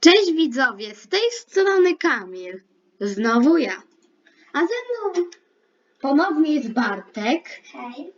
Cześć widzowie, z tej strony Kamil. Znowu ja. A ze mną ponownie jest Bartek. Hej.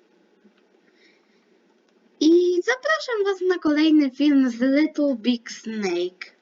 I zapraszam Was na kolejny film z Little Big Snake.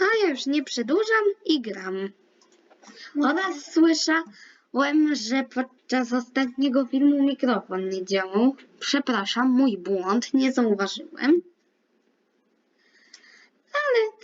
A ja już nie przedłużam i gram. Oraz słyszałem, że podczas ostatniego filmu mikrofon nie działał. Przepraszam, mój błąd, nie zauważyłem.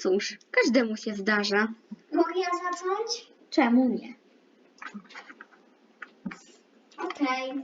Cóż, każdemu się zdarza. Mogę ja zacząć? Czemu nie? Okej.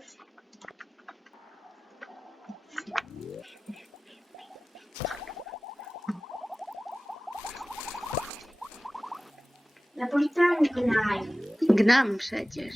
Napolitanie graj. Gnam przecież.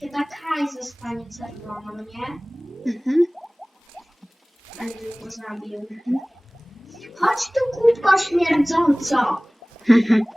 Chyba Kaj zostanie czerwoną, nie? Mhm. Ale go zabił. Chodź tu, kłódko śmierdząco.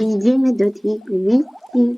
Idziemy do tej gwiazdki.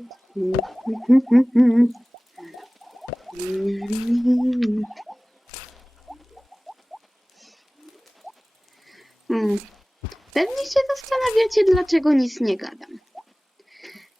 Hmm. Pewnie się zastanawiacie, dlaczego nic nie gadam.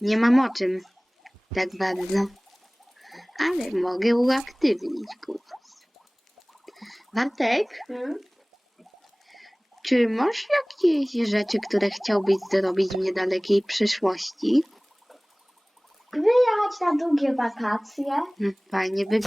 Nie mam o czym tak bardzo, ale mogę uaktywnić głos. Bartek, Hmm? czy masz jakieś rzeczy, które chciałbyś zrobić w niedalekiej przyszłości? Wyjechać na długie wakacje Hmm, Fajnie by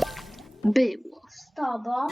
było. z tobą.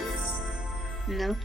No.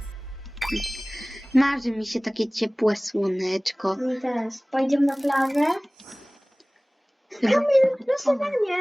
Marzy mi się takie ciepłe słoneczko. Mi też. Pojedziemy na plażę? Kamil, losowanie.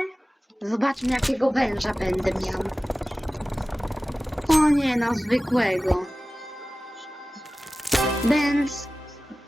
Zobaczmy, jakiego węża będę miał. O nie, no zwykłego. Benz.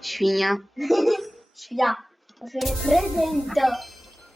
Świnia. Ja. Prezydento.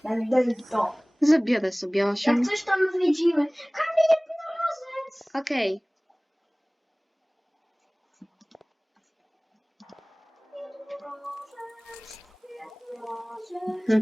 Prezydento. Zabiorę sobie osiem. Jak coś tam widzimy. Kamil, jednorożec. Okej. Jednorożec. Jednorożec.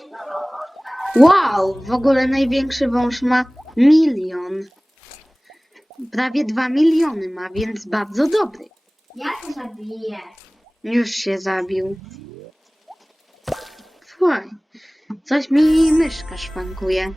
Jednorożec. Wow, w ogóle największy wąż ma milion. Prawie dwa miliony ma, więc bardzo dobry. Ja to zabiję. Już się zabił. Słuchaj, coś mi myszka szwankuje.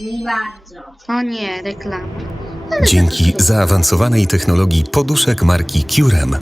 Mi bardzo. O nie, reklama. Dzięki zaawansowanej technologii poduszek marki Curem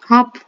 Hop.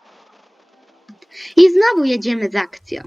I znowu jedziemy z akcją.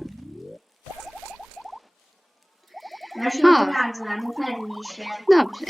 Ja się O. zgadzam, upewnij się. Dobrze.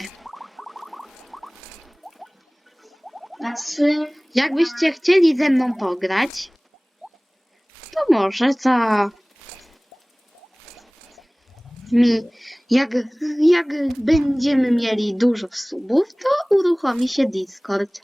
Na trzy. Jakbyście chcieli ze mną pograć, to może za mi, jak, jak będziemy mieli dużo subów, to uruchomi się Discord.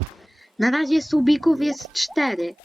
Na razie subików jest cztery.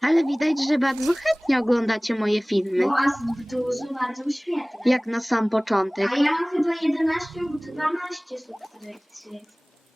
Ale widać, że bardzo chętnie oglądacie moje filmy. Bo as dużo, bardzo świetne. Jak na sam początek. A ja mam chyba 11 lub 12 subskrypcji.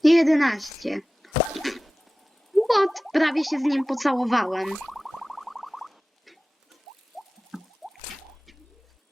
11. What? Prawie się z nim pocałowałem.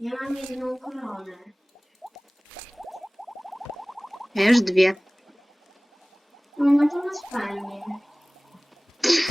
Ja mam jedną koronę. Ja już dwie. No, no to masz fajnie.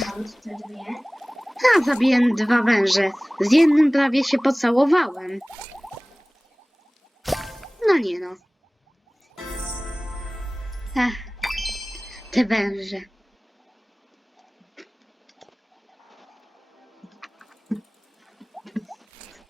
Mam te dwie. A, zabiłem dwa węże. Z jednym prawie się pocałowałem. No nie no. Ech, te węże.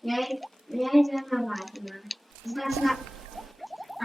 Ja, ja idę na ładne. Znaczy na...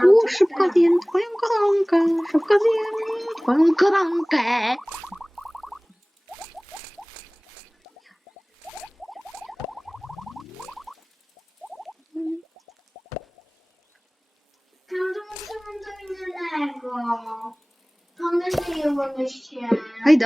U, szybko zjem twoją koronkę, szybko zjem twoją koronkę.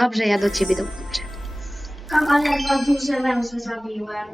Dobrze, ja do ciebie dołączę. Ale dwa duże węże zabiłem.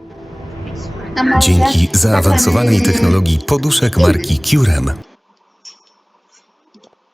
Dzięki zaawansowanej technologii poduszek marki Curem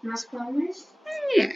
Masz pomysł? Nie.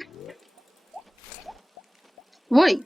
Oj,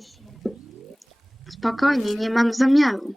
się. spokojnie, nie mam zamiaru.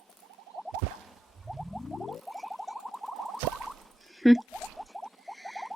Hm.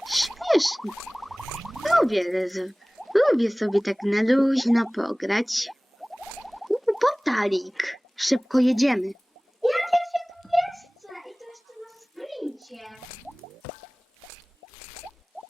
Śmiesznie lubię, lubię sobie tak na luźno pograć. U, portalik. Szybko jedziemy. Jak ja się tu jeszcze? I to jeszcze na sprincie.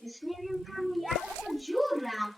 Już nie wiem tam jaka to dziura.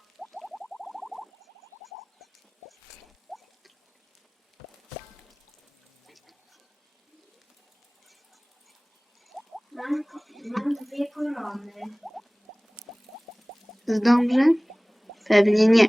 Mam, mam dwie korony. Zdążę? Pewnie nie.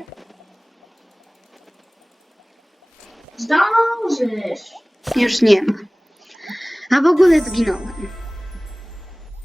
Zdążysz! Już nie ma. A w ogóle zginąłem.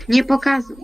Nie pokazuj.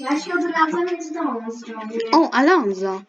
Ja się odradzam, nie zdążę. O, Alonso.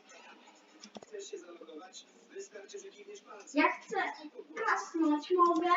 Ja chcę kasnąć, mogę?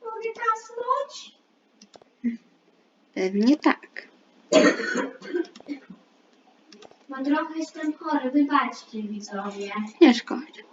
Mogę kasnąć? Pewnie tak. Bo trochę jestem chory, wybaczcie widzowie. Nie szkodzi.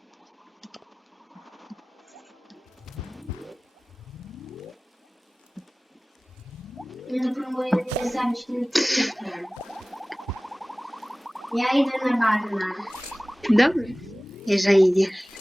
Ja próbuję mnie zabić tym trikiem. Ja idę na bagna. Dobrze. Jeżeli idziesz.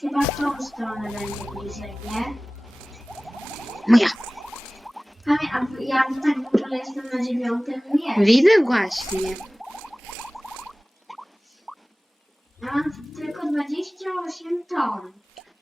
Chyba tą stronę będzie bliżej, nie? Moja. Pamię, a w- ja tak w ogóle jestem na dziewiątym miejscu. Widzę właśnie. Ja mam tylko 28 ton.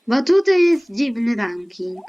Bo tutaj jest dziwny ranking.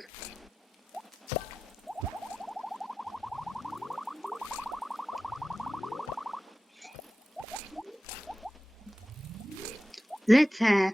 Lecę.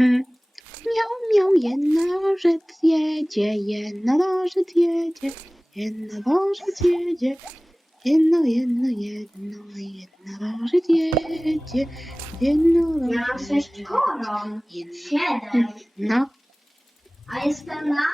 Hm. Miał, miał, jednorożec jedzie, jednorożec jedzie, jednorożec jedzie, jedno, jedno, jedno, jednorożec jedzie, jednorożec Ja mam 6 koron. Jedno. 7. No, A jestem na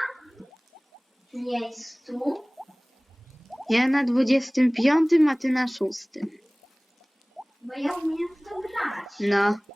miejscu. ja na 25, a ty na 6. Bo ja umiem w to grać. No.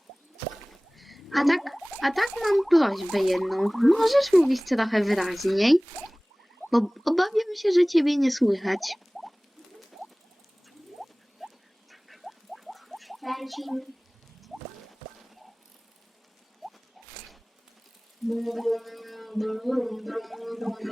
A tak, a tak mam prośbę jedną. Możesz mówić trochę wyraźniej? Bo obawiam się, że ciebie nie słychać.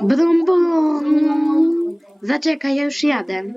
Brum, brum. Zaczekaj, ja już jadę.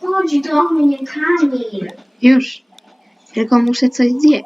Chodź do mnie, Kamil. Już. Tylko muszę coś zjeść.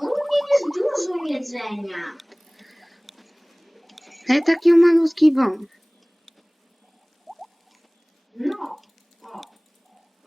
U mnie jest dużo jedzenia. Ale taki malutki wąż. No. O.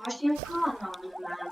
Osiem koron mam.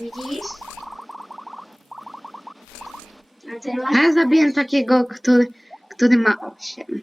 Widzisz? A masz... A ja zabiłem takiego, który, który ma 8.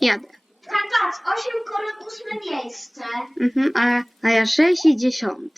Jadę. Tak, patrz, osiem koron, ósme miejsce. Mhm, a, a ja 6 i 10.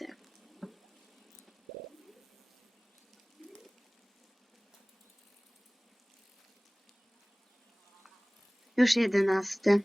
Już 11.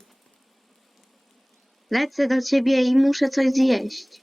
Lecę do ciebie i muszę coś zjeść.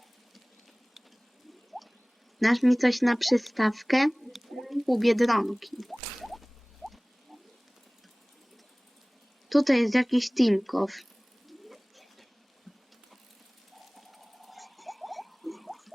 Dasz mi coś na przystawkę? U Biedronki. Tutaj jest jakiś Timkow.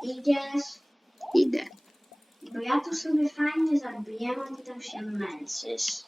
Idziesz, Idę. bo ja tu sobie fajnie zabiję, a ty tam się męczysz.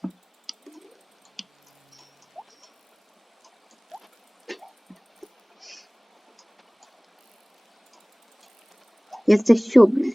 Jesteś siódmy.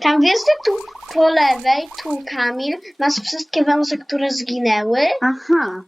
Tam wiesz, że tu po lewej, tu Kamil, masz wszystkie węże, które zginęły. Aha.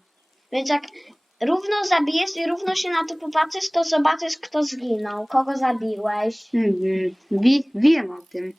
Więc jak równo zabijesz i równo się na to popatrzysz, to zobaczysz, kto zginął, kogo zabiłeś. Mhm. Wi- wiem o tym.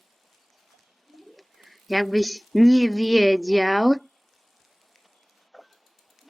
Jakbyś nie wiedział.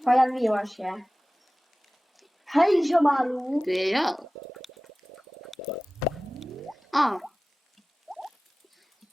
Pojawiła się. Hej, ziomalu! Ty O!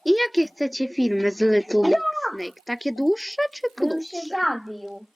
I jakie chcecie filmy z Little Big Snake? Takie dłuższe czy On się krótsze? zabił.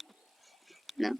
No.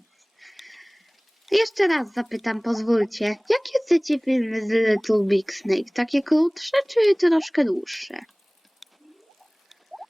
Jeszcze raz zapytam, pozwólcie. Jakie chcecie filmy z Little Big Snake? Takie krótsze czy troszkę dłuższe?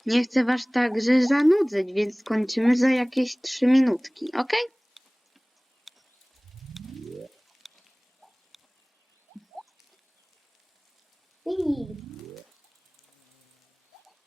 Nie chcę was także zanudzać, więc skończymy za jakieś trzy minutki, ok?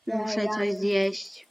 Muszę coś zjeść.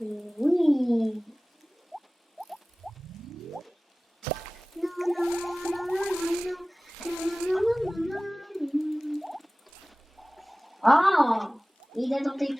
O! Idę do tej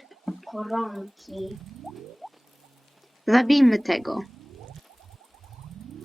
koronki. Zabijmy tego.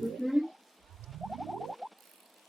Mhm.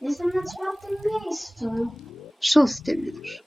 Jestem na czwartym miejscu. Szóstym już.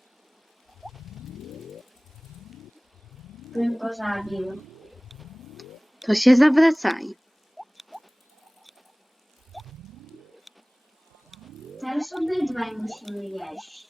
Bym go zabił. To się zawracaj. Obydwaj musimy jeść.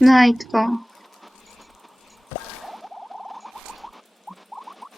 Najtko.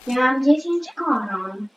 Ja mam 10 koron.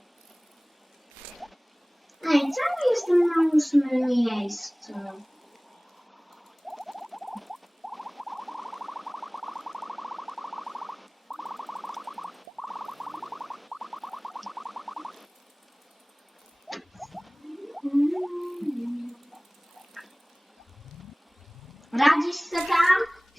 Ej, czemu jestem na ósmym miejscu?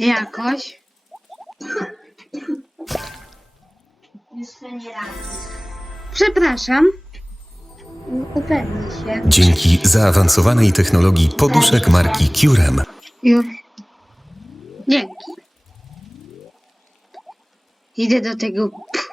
Jakoś. Już nie radzisz. Przepraszam. Upewnij się. Dzięki zaawansowanej technologii poduszek marki Curem Już. Dzięki. Idę do tego pff,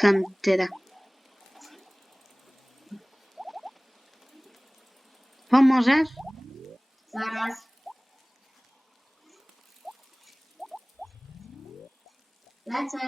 Huntera. Pomożesz? Zaraz. Lecę.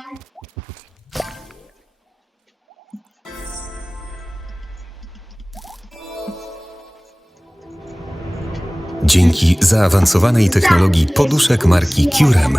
Dzięki zaawansowanej technologii poduszek marki Curem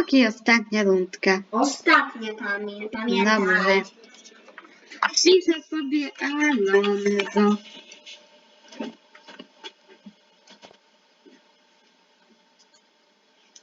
Okej, ostatnia rundka. Ostatnie, Kamil, pamiętaj. Dobrze. Piszę sobie Alonso.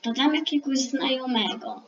To dam jakiegoś znajomego.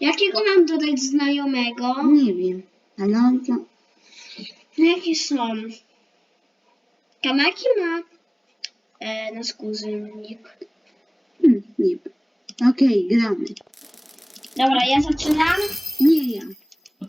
Jakiego mam dodać znajomego? Nie wiem. Alonso. No jakie są? Kamaki ma e, nasz kuzynnik. Hmm, nie wiem. Okej, gramy. Dobra, ja zaczynam. Nie ja.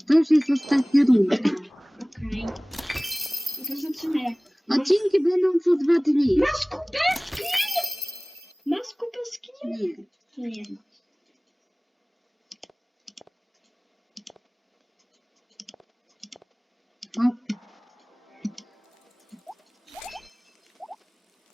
To już jest ostatnia rundka. Okej. No To zaczynaj. Odcinki będą co dwa dni. Masz kupę menos.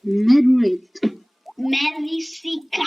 Mermelito. Melicica.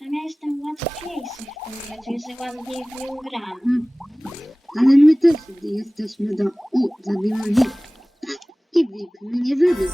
Amazing, what place is it? I give you gram. Ale my też jesteśmy do... U, zabiłam. I VIP mnie zabił.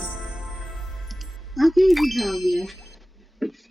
Okej, widzowie.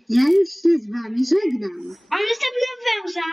Ja już się z wami żegnam. A następna węża.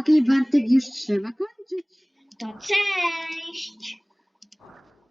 Okej, Bartek, już trzeba kończyć. To cześć.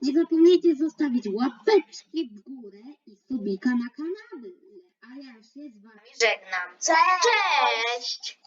Nie zapomnijcie zostawić łapeczki w górę i subika na kanale. A ja się z wami żegnam. Cześć.